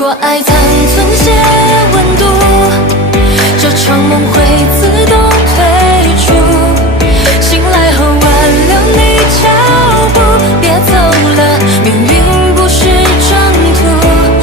如果爱残存些温度，这场梦会自动退出。醒来后挽留你脚步，别走了，命运不是征途，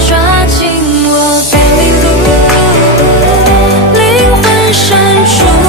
抓紧我，别迷路，灵魂深处。